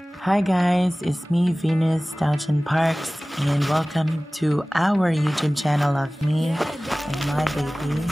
Hi guys, it's me Venus Doutzen Parks and welcome to our YouTube channel of me and my baby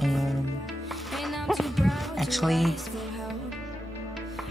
and actually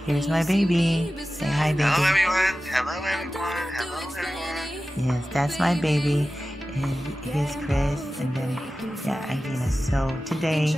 here's my baby. Say hi baby. Hello everyone. Hello everyone. Hello everyone. Yes, that's my baby and here's Chris and then yeah, Ivina. So today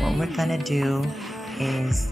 what we're gonna do is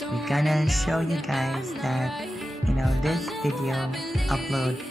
we're gonna show you guys that you know this video upload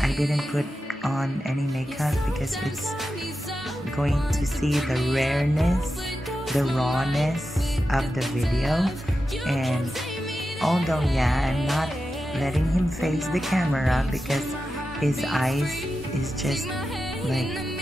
I didn't put on any makeup because it's going to see the rareness the rawness of the video and although yeah I'm not letting him face the camera because his eyes is just like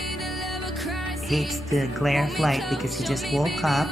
hates the glare of light because he just woke up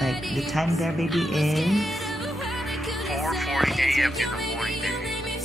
like the time there baby is 4:40 a.m. in the morning.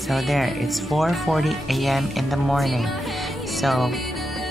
So there, it's 4:40 a.m. in the morning. So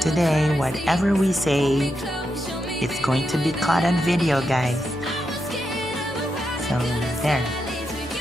today, whatever we say, it's going to be caught on video, guys. So there,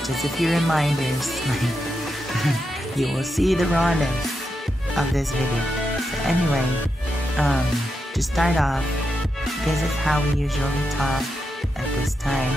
just a few reminders. you will see the rawness of this video. So anyway, um, to start off, this is how we usually talk at this time.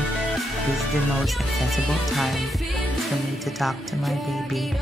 This is the most accessible time for me to talk to my baby.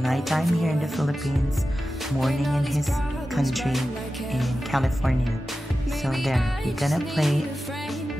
Nighttime here in the Philippines, morning in his country in California. So there, we're gonna play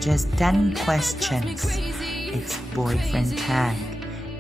just 10 questions. It's boyfriend tag.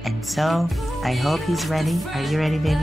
And so, I hope he's ready. Are you ready, baby?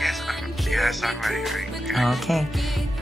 Yes, I'm, yes, I'm ready. ready. Okay,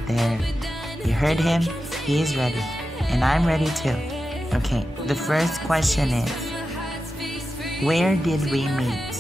there. You heard him. He is ready. And I'm ready too. Okay, the first question is Where did we meet?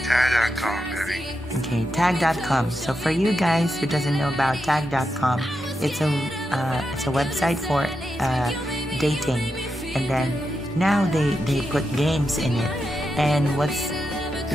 Tag.com, baby. Okay, tag.com. So for you guys who doesn't know about tag.com, it's a uh, it's a website for uh, dating, and then now they they put games in it. And what's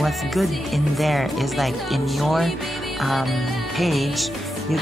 what's good in there is like in your um, page, you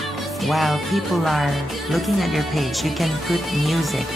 while people are looking at your page, you can put music,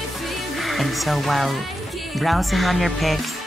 and so while browsing on your pics,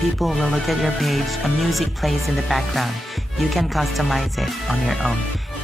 people will look at your page, a music plays in the background. You can customize it on your own.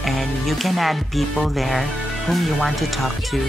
And you can add people there whom you want to talk to.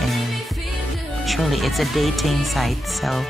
And truly, it's a dating site, so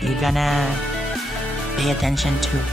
you're gonna pay attention to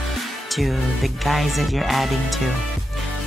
to the guys that you're adding to.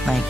Like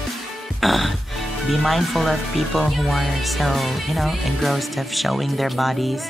be mindful of people who are so, you know, engrossed of showing their bodies,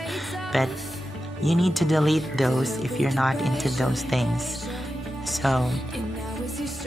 but you need to delete those if you're not into those things. So,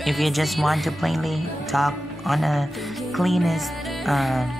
if you just want to plainly talk on a cleanest, um,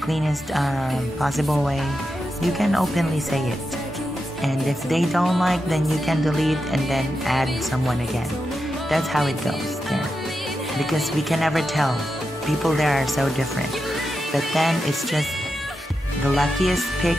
cleanest um, possible way, you can openly say it. And if they don't like, then you can delete and then add someone again. That's how it goes there. Because we can never tell. People there are so different. But then it's just the luckiest pick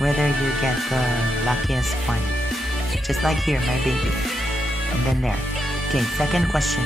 whether you get the luckiest one. Just like here, my baby. And then there. Okay, second question.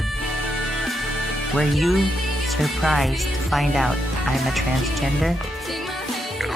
Were you surprised to find out I'm a transgender? A little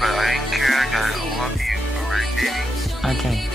but I didn't. I got you already. Okay.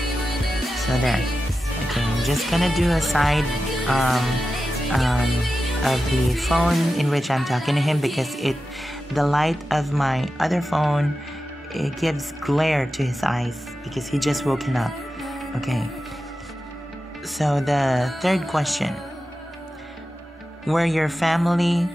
So there. Okay, I'm just gonna do a side um, um, of the phone in which I'm talking to him because it the light of my other phone it gives glare to his eyes because he just woken up. Okay. So the third question. Were your family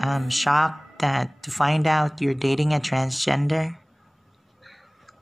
um, shocked that to find out you're dating a transgender?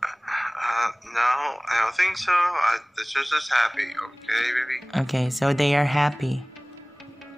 Uh, no, I don't think so. I, it's just just happy. Okay, baby. Okay, so they are happy.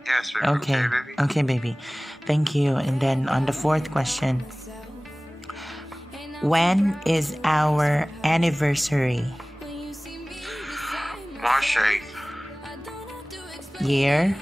Yes, baby. Okay. baby. Okay, baby. Thank you. And then on the fourth question. When is our anniversary? March 8th, Year?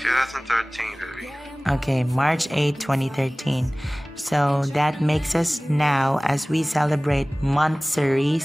2013, baby. Okay, March 8, 2013. So that makes us now, as we celebrate monthsary,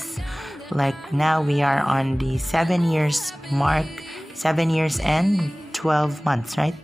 like now we are on the seven years mark, seven years and 12 months, right?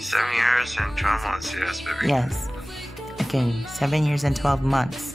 Seven years and 12 months. Yes, baby. Yes. Okay, seven years and 12 months.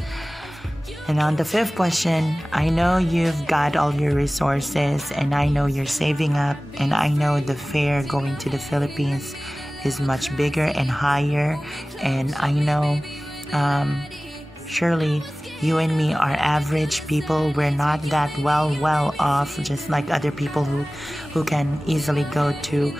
And on the fifth question, I know you've got all your resources and I know you're saving up and I know the fare going to the Philippines is much bigger and higher and I know um, surely you and me are average people we're not that well well off just like other people who who can easily go to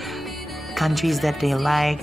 countries that they like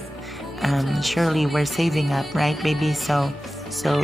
um, surely we're saving up right baby so so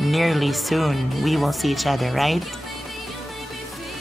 nearly soon we will see each other right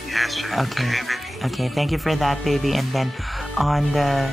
Yes. Okay. baby. okay thank you for that baby and then on the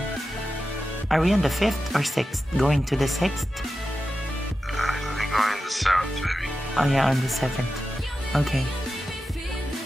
are we on the fifth or sixth going to the sixth Uh, I'm going the seventh, baby. Oh yeah, on the seventh. Okay.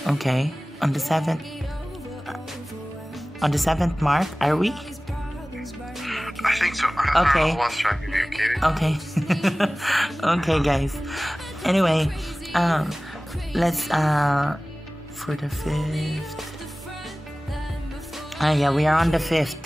Okay. On the seventh. On the seventh mark, are we? Okay. I lost track of you, okay? Okay. okay, guys. Anyway, um, let's uh, for the fifth. Ah yeah, we are on the fifth.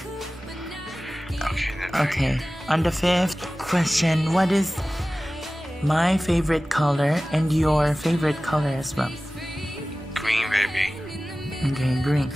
Okay, Okay. On the fifth question, what is my favorite color and your favorite color as well? Green, baby. Okay, green.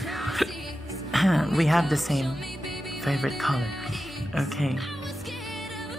we have the same favorite color. Okay.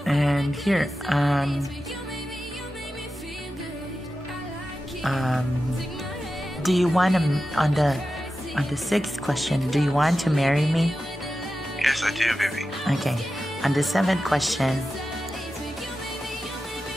And here, um, um, do you want to on the on the sixth question? Do you want to marry me? Yes, I do, baby. Okay. On the seventh question,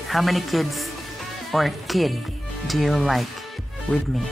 how many kids or kid do you like with me?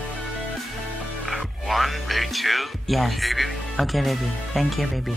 Uh, one, maybe two. Yes. Okay, baby. Okay, baby. Thank you, baby.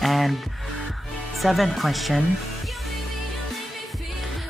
And seventh question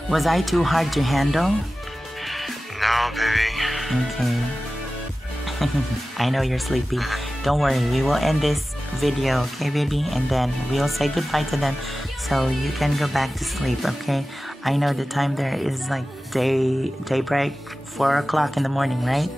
Was I too hard to handle? No, baby. Okay. I know you're sleepy. Don't worry, we will end this video, okay, baby? And then we'll say goodbye to them so you can go back to sleep, okay? I know the time there is like day daybreak, four o'clock in the morning, right?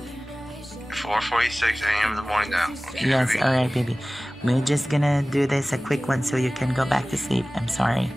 4:46 a.m. in the morning now. Okay, Yes, baby. alright, baby. We're just gonna do this a quick one so you can go back to sleep. I'm sorry.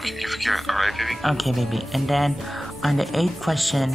Okay, you forget. All right, baby. Okay, baby. And then on the eighth question,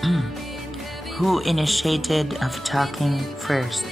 who initiated of talking first?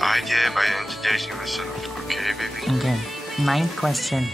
I did by introducing myself. Okay, baby. Okay. Ninth question.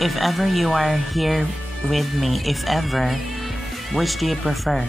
If ever you are here with me, if ever, which do you prefer?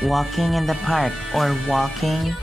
Walking in the park or walking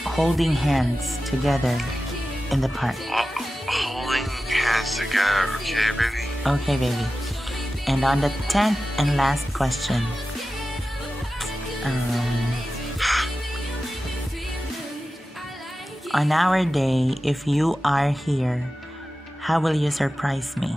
holding hands together in the park? Ho- holding hands together. Okay, baby. Okay, baby. And on the tenth and last question, um, on our day, if you are here, how will you surprise me?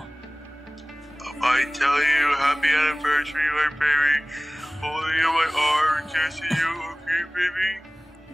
I tell you, happy anniversary, my baby. Holding you in my arm, kissing you. Okay, baby.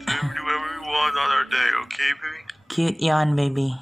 Do whatever we want on our day. Okay, baby. Cute yawn, baby.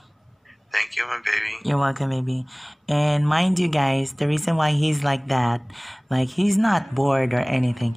Thank you, my baby. You're welcome, baby. And mind you guys, the reason why he's like that, like he's not bored or anything.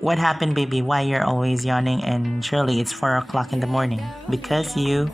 What happened, baby? Why you're always yawning? And surely it's four o'clock in the morning because you,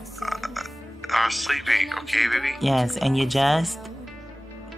I was sleepy. Okay, baby. yes, and you just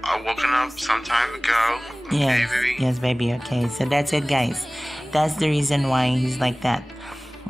I woken up some time ago. Okay, Yes, baby. yes, baby. Okay, so that's it, guys. That's the reason why he's like that.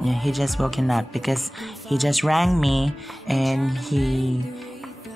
He just woken up because he just rang me, and he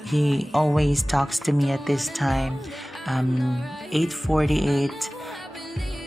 he always talks to me at this time, um, eight forty-eight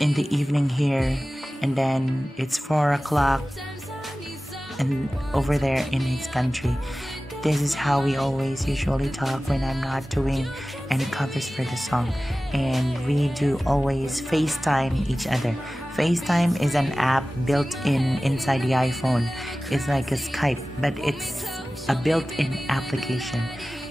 in the evening here, and then it's four o'clock, and over there in his country. This is how we always usually talk when I'm not doing any covers for the song. And we do always FaceTime each other. FaceTime is an app built in inside the iPhone. It's like a Skype, but it's a built in application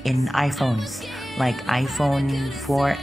in iPhones, like iPhone 4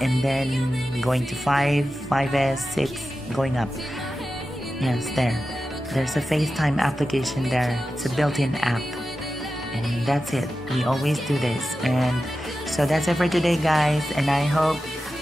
and then going to 5, 5S, 6, going up. Yes, there. There's a FaceTime application there. It's a built-in app. And that's it. We always do this. And so that's it for today, guys. And I hope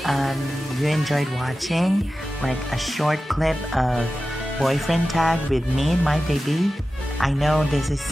um, you enjoyed watching like a short clip of boyfriend tag with me and my baby. I know this is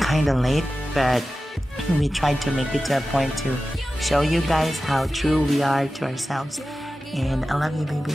kind of late, but we tried to make it to a point to show you guys how true we are to ourselves. And I love you, baby.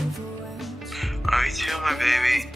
Love you too, my baby.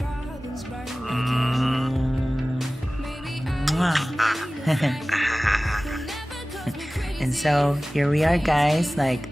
and so here we are, guys. Like,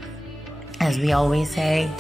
as we always say,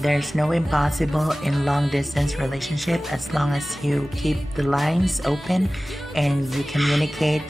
there's no impossible in long distance relationship as long as you keep the lines open and you communicate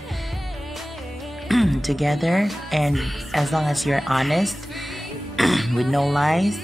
together and as long as you're honest with no lies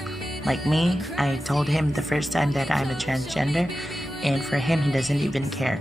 like me i told him the first time that i'm a transgender and for him he doesn't even care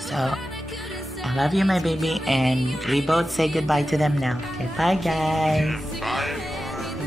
so i love you my baby and we both say goodbye to them now okay bye guys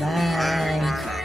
Bye, bye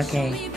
Okay.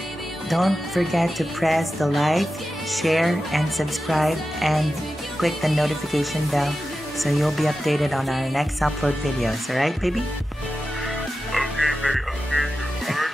Don't forget to press the like share and subscribe and click the notification bell so you'll be updated on our next upload videos alright baby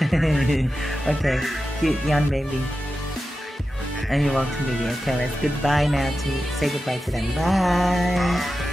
Okay, baby. Okay. okay, cute young baby. And you're welcome, baby. Okay, let's goodbye now to say goodbye to them. Bye.